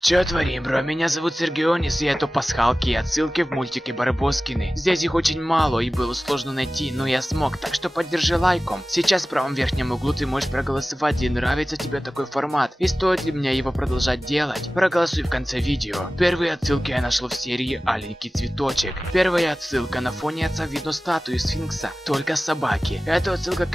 Чё творим, бро? Меня зовут Сергионис, и это пасхалки и отсылки в мультике Барбоскины. Здесь их очень мало, и было сложно найти, но я смог, так что поддержи лайком. Сейчас в правом верхнем углу ты можешь проголосовать, и нравится тебе такой формат, и стоит ли мне его продолжать делать. Проголосуй в конце видео. Первые отсылки я нашел в серии «Аленький цветочек». Первая отсылка на фоне отца видно статую сфинкса, только собаки. Это отсылка к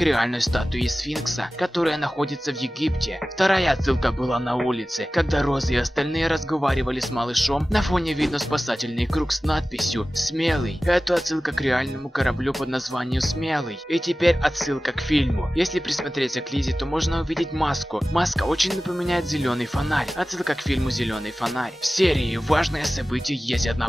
реальной статуе сфинкса, которая находится в Египте. Вторая отсылка была на улице, когда Роза и остальные остальные разговаривали с малышом, на фоне видно спасательный круг с надписью «Смелый». Это отсылка к реальному кораблю под названием «Смелый». И теперь отсылка к фильму. Если присмотреться к Лизе, то можно увидеть маску. Маска очень напоминает зеленый фонарь. Отсылка к фильму «Зеленый фонарь». В серии важное событие есть одна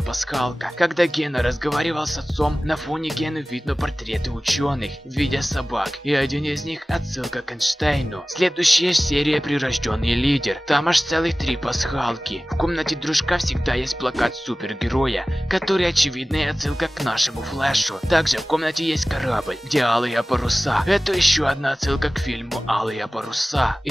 пасхалка. Когда Гена разговаривал с отцом, на фоне Гены видно портреты ученых в виде собак. И один из них отсылка к Эйнштейну. Следующая серия «Прирожденный лидер». Там аж целых три пасхалки отсылки. В комнате дружка всегда есть плакат супергероя, который очевидная отсылка к нашему флешу. Также в комнате есть корабль, где алые паруса. Это еще одна отсылка к фильму Алые паруса. И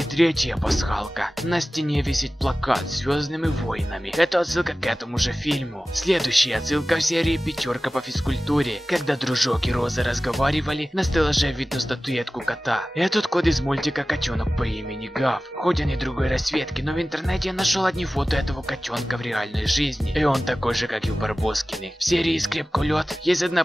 третья пасхалка. На стене висит плакат с Звездными войнами. Это отсылка к этому же фильму. Следующая отсылка в серии Пятерка по физкультуре. Когда дружок и Роза разговаривали, на стеллаже видно статуэтку кота. Этот код из мультика Котенок по имени Гав. Хоть он и другой расцветки, но в интернете я нашел одни фото этого котенка в реальной жизни. И он такой же, как и у Барбоскиных. В серии «Скрепку лед» есть одна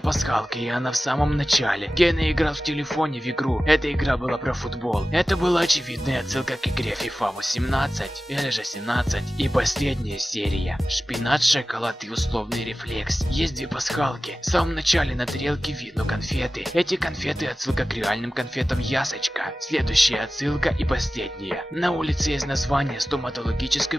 пасхалка, и она в самом начале. Гена играл в телефоне в игру. Эта игра была про футбол. Это была очевидная отсылка к игре FIFA 18 или же 17. И последняя серия. Шпинат, шоколад и условный рефлекс. Есть две пасхалки. В самом начале на тарелке видно конфеты. Эти конфеты отсылка к реальным конфетам Ясочка. Следующая отсылка и последняя. На улице есть название стоматологической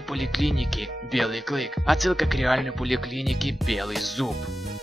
поликлиники поликлиники Белый Клык. Отсылка к реальной поликлинике Белый Зуб.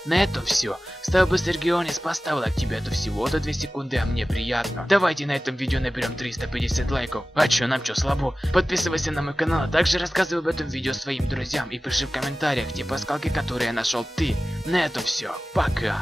На этом все. Ставь быстро Геонис, поставил от тебя это всего до 2 секунды, а мне приятно. Давайте на этом видео наберем 350 лайков. А чё, нам чё, слабо? Подписывайся на мой канал, а также рассказывай об этом видео своим друзьям и пиши в комментариях те пасхалки, которые нашел ты. На этом все. Пока.